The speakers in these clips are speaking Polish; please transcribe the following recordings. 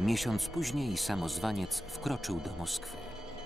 Miesiąc później samozwaniec wkroczył do Moskwy.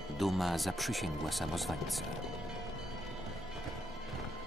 Duma zaprzysięgła samozwańca.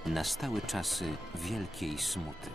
Nastały czasy wielkiej smuty.